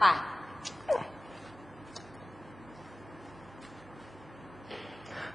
ไป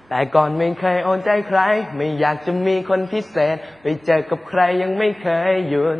แต่ก่อนไม่เคยโอนใจใคร ไม่อยากจะมีคนพิเศษ ไปเจอกับใครยังไม่เคยหยุด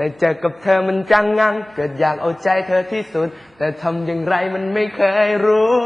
แต่เจอกับเธอมันจังงัง เกิดอยากเอาใจเธอที่สุด แต่ทำอย่างไรมันไม่เคยรู้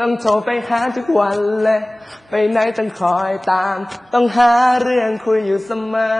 ต้องโทรไปหาทุกวันเลย ไปไหนต้องคอยตาม ต้องหาเรื่องคุยอยู่เสมอ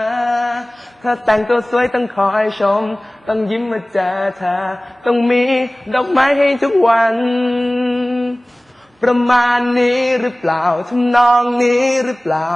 เธอแต่งตัวสวยต้องคอยชม ต้องยิ้มมาเจอเธอ ต้องมีดอกไม้ให้ทุกวันประมาณนี้หรือเปล่าทำนองนี้หรือเปล่า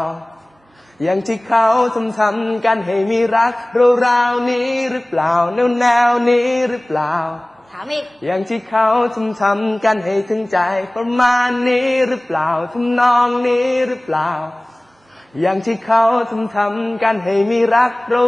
อย่างที่เขาทำทำกันให้มีรักราวๆนี้หรือเปล่าแนวแนวๆนี้หรือเปล่า ถามอีก อย่างที่เขาทำทำกันให้ถึงใจประมาณนี้หรือเปล่าทำนองนี้หรือเปล่า อย่างที่เขาทำทำกันให้มีรักเรา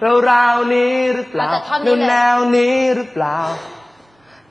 เราราวๆนี้หรือเปล่าเอาแต่ท่อนแนนี้วเลย แนวๆนี้หรือเปล่า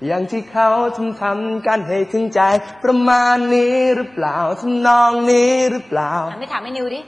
อย่างที่เขาทำทำกันให้ถึงใจประมาณนี้หรือเปล่าทำนองนี้หรือเปล่า ถามไม่ถามไม่นิวดิ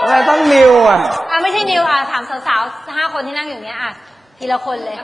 ทำไมต้องนิวอะ อะไม่ใช่นิวอะถามสาวๆห้าคนที่นั่งอยู่เนี้ยอะทีละคนเลย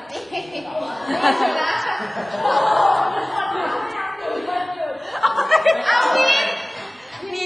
มี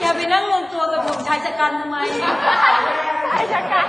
อย่าไปนั่งรวมตัวกับผมชายชะกันทำไมชายชะกัน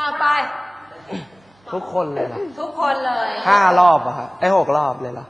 อะไป ทุกคนเลยเหรอทุกคนเลยห้ารอบอะครับไอ้หกรอบเลยเหรอ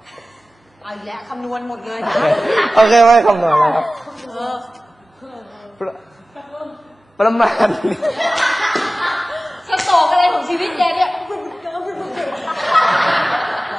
เอาอีกแล้วคำนวณหมดเลยโอเคไม่คำนวณแล้วครับเออประประมาณนี้สโตรกอะไรของชีวิตแกเนี่ย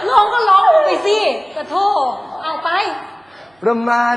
ร้องก็ร้องไปสิกระโทษเอาไป ประมาณ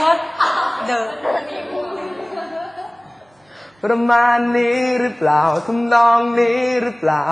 What the ประมาณนี้หรือเปล่าทำนองนี้หรือเปล่า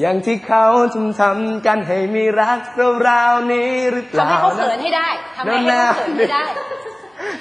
อย่างที่เขาทำทำกันให้มีรักราวๆนี้หรือเปทำล่าให้เขาเขินให้ได้ทำให้ให้เขาเขินให้ได้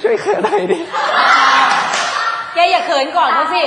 ช่วยเขินหน่อยดิ แกอย่าเขินก่อนเขาสิ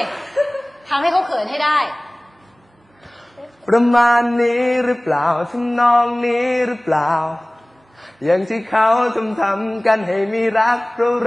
ทำให้เขาเขินให้ได้ ประมาณนี้หรือเปล่าทำนองนี้หรือเปล่า อย่างที่เขาทำทำกันให้มีรัก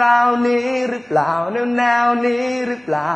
ราวๆนี้หรือเปล่าแนวแนวๆนี้หรือเปล่า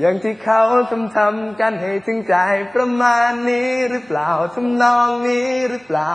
อย่างที่เขาทำทำกันให้ถึงใจประมาณนี้หรือเปล่าทำนองนี้หรือเปล่า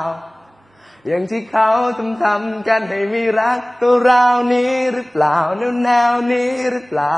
อย่างที่เขาทำทำกันให้มีรักตัวราวนี้หรือเปล่าแนวแนวๆนี้หรือเปล่า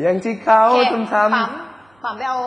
อย่างที่เขาโอเคทำทปั๊มปั๊มไปเอา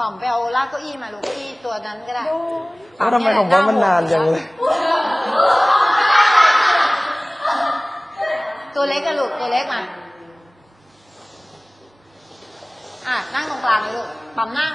ปั๊มไปเอาลากเก้าอี้มาลูกเก้าอี้ตัวนั้นก็ได้ำแล้วทำไมของผมมันนานจังเลยตัวเล็กอะลูกตัวเล็กมา อะนั่งตรงกลางเลยลูกปั๊มนั่ง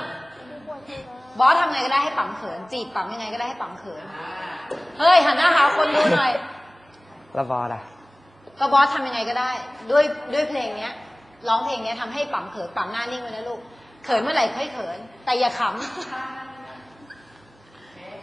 บอสทำไงก็ได้ให้ปั๊มเขิน จีบปั๊มยังไงก็ได้ให้ปั๊มเขิน เฮ้ยหันหน้าหาคนดูหน่อย แล้วบอสอะก็บอสทำยังไงก็ได้ ด้วยด้วยเพลงเนี้ยร้องเพลงเนี้ยทำให้ปั๊มเขินปั๊มหน้านิ่งไว้นะลูก เขินเมื่อไหร่ค่อยเขิน แต่อย่าขำ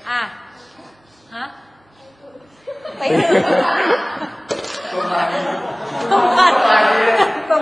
อะฮะไปถึงประมาณประ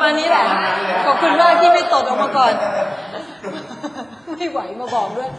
มาณนี้แหละ ขอบคุณมากที่ไม่ตดออกมาก่อน ไม่ไหวมาบอกด้วย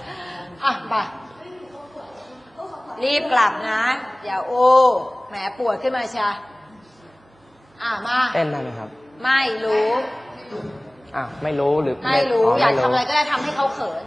อะไปรีบกลับนะ อย่าโอ้แหมปวดขึ้นมาชาอะมา เต้นได้ไหมครับ ไม่รู้ อะไม่รู้หรือไม่รู้อ๋ออยากม่ทำอะไรก็ได้ทำให้เขาเขิน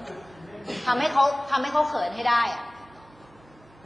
ทำให้เขาทำให้เขาเขินให้ได้อะ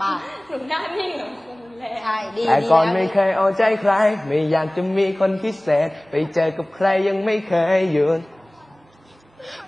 บ้าหนูหน้านิ่งเหมือ นคุณเลยใช่ดีแต่ดีก่อนแล้วไม่เคยเอาใจใคร ไม่อยากจะมีคนพิเศษ ไปเจอกับใครยังไม่เคยหยุด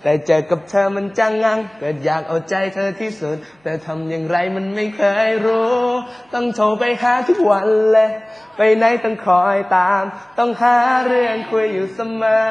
แต่เจอกับเธอมันจังงังเกิดอยากเอาใจเธอที่สุด แต่ทำอย่างไรมันไม่เคยรู้ ต้องโทรไปหาทุกวันเลย ไปไหนต้องคอยตาม ต้องหาเรื่องคุยอยู่เสมอ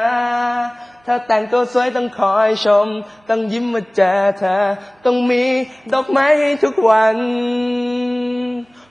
ถ้าแต่งตัวสวยต้องคอยชม ต้องยิ้มมาเจอเธอ ต้องมีดอกไม้ให้ทุกวัน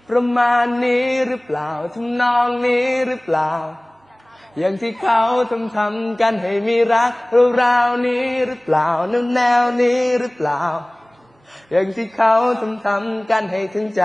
ประมาณนี้หรือเปล่าทำนองนี้หรือเปล่า อย่างที่เขาทำทำกันให้มีรักราวๆนี้หรือเปล่าแนวแนวๆนี้หรือเปล่า อย่างที่เขาทำทำกันให้ถึงใจ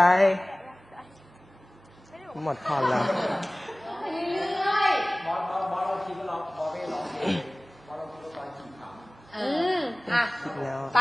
หมดท่อนแล้วเอออะแล้วไป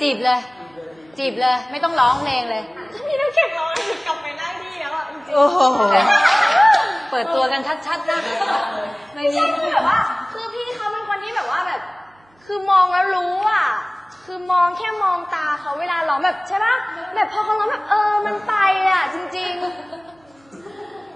จีบเลย จีบเลย ไม่ต้องร้องเพลงเลย พี่น้ำแข็งร้องหนูกลับไปหน้าที่แล้วอะจริงโอ้โหไปเปิดตัวกันชัดๆนะไม่มีคือแบบว่า คือพี่เขาเป็นคนที่แบบว่าแบบ คือมองแล้วรู้อะ คือมองแค่มองตาเขาเวลาร้องแบบใช่ปะแบบพอเขาร้องแบบเออมันไปอะ จริง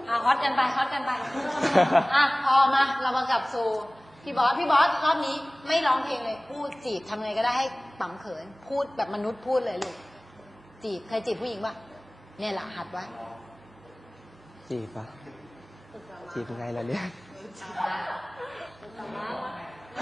อะฮอตกันไปฮอตกันไป อะพอมา เรามากลับสู่พี่บอส พี่บอสรอบนี้ไม่ร้องเพลงเลยพูดจีบทำไงก็ได้ให้ ปั๊มเขิน พูดแบบมนุษย์พูดเลยลูกจีบเคยจีบผู้หญิงปะเนี่ยแหละหัดไว้จีบปะจีบไงล่ะเนี่ย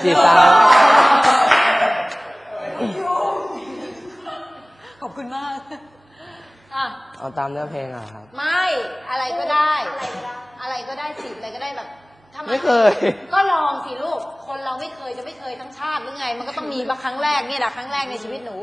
จีบตามขอบคุณมากอะเอาตามเนื้อเพลงอะครับ ไม่อะไรก็ได้ๆอะไรก็ได้อะไรก็ได้จีบอะไรก็ได้แบบถ้าาไม่เคย ก็ลองสิลูก คนเราไม่เคยจะไม่เคยทั้งชาติหรือไง มันก็ต้องมีมาครั้งแรกเนี่ยแหละครั้งแรกในชีวิตหนู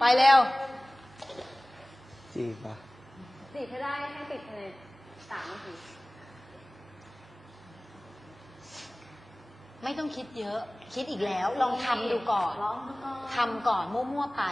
ไปเร็วจีบปะจีบให้ได้ให้ติดภายในสามนาทีไม่ต้องคิดเยอะ คิดอีกแล้ว ลองทำดูก่อนร้องก่อนทำก่อนมั่วๆไป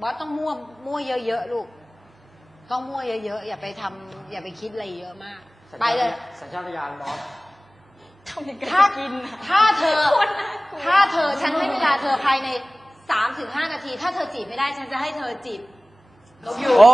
บอสต้องมั่วมั่วเยอะๆลูก ต้องมั่วเยอะๆอย่าไปทำอย่าไปคิดอะไรเยอะมากไปเลย สัญชาตญาณบอส ทำยังไงถ้ากินอะ ถ้าเธอโคตรน่ากลัว ถ้าเธอ ฉันให้เวลาเธอภายในสามถึงห้านาที ถ้าเธอจีบไม่ได้ ฉันจะให้เธอจีบลบอยู่โอ้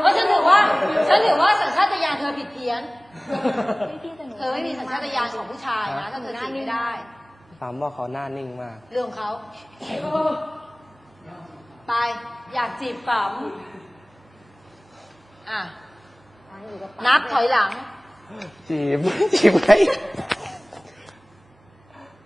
เพราะฉันถือว่า ฉันถือว่าสัญชาตญาณเธอผิดเพี้ยนพี่ๆแต่หนูเธอไม่มีสัญชาตญาณของผู้ชายนะถ้าเธอจีบไม่ได้ปั๊มบอกเขาหน้านิ่งมาก เรื่องของเขา ไป อยากจีบปั๊มอะ นับถอยหลัง จีบ จีบไง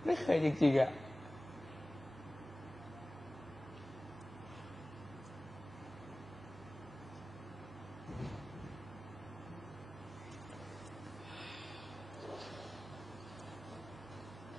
ไม่เคยจริงๆอะ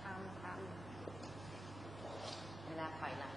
ทำทำเวลาถอยหลัง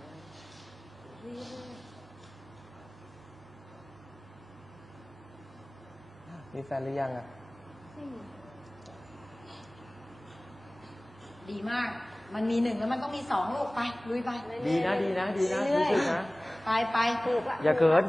มีแฟนหรือยังอะ ดีมาก มันมีหนึ่งแล้วมันต้องมีสองลูกไปลุยไปดีนะดีนะดีนะรู้สึกนะไปไปถูกละอย่าเขิน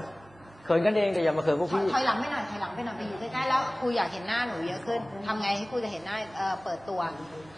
เขินกันเองแต่อย่ามาเขินพวกถอยพี่ถอยหลังไปหน่อยถอยหลังไปหน่อยไปอยู่ใกล้ๆแล้วครูอยากเห็นหน้าหนูเยอะขึ้นทำไงให้ครูจะเห็นหน้าเออเปิดตัว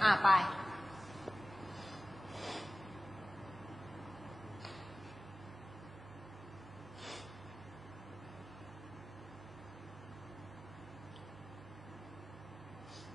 อะไป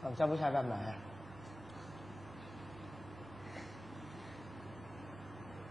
ผมชอบผู้ชายแบบไหนอะ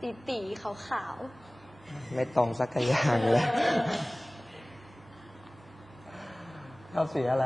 ตีตีๆขาวไม่ตรงสักอย่างเลย ชอบสีอะไร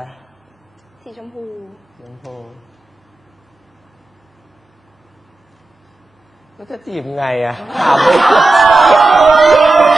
ๆสีชมพู สีชมพูแล้วจะจีบไงอะถามไม่ถูก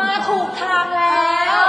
มาถูกทางแล้ว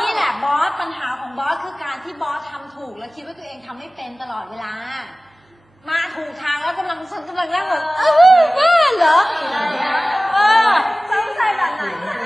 นี่แหละบอสปัญหาของบอสคือการที่บอสทำถูกแล้ว คิดว่าตัวเองทำไม่เป็นตลอดเวลา มาถูกทางแล้วกำลังฉันกำลังนั่งแบบเออบ้าเหรอเออต้องใส่แบบไหนอะ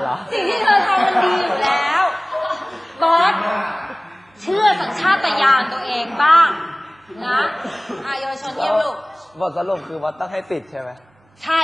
เหรอสิ่งที่เธอทำมันดีอยู่แล้ว บอส เชื่อสัญชาตญาณตัวเองบ้าง นะอายเยาวชนเยี่ยมลูก บทสรุปคือว่าต้องให้ติดใช่ไหม ใช่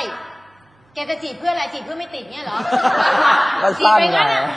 แกจะจีบเพื่ออะไรจีบเพื่อไม่ติดเนี่ยเหรอมันจีบสั้นไปงั้นไงอะ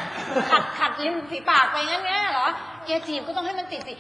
ขัดขัดริมฝีปากไปงั้นเนี่ยเหรอแกจีบก็ต้องให้มันติดสิ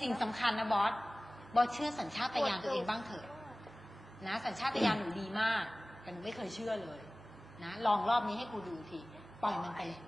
สิ่งสำคัญนะบอสบอสเชื่อสัญชาตญาณตัวเองบ้างเถอะ นะ สัญชาตญาณหนูดีมาก แต่หนูไม่เคยเชื่อเลย นะ ลองรอบนี้ให้ครูดูทีปล่อยมันไปเลย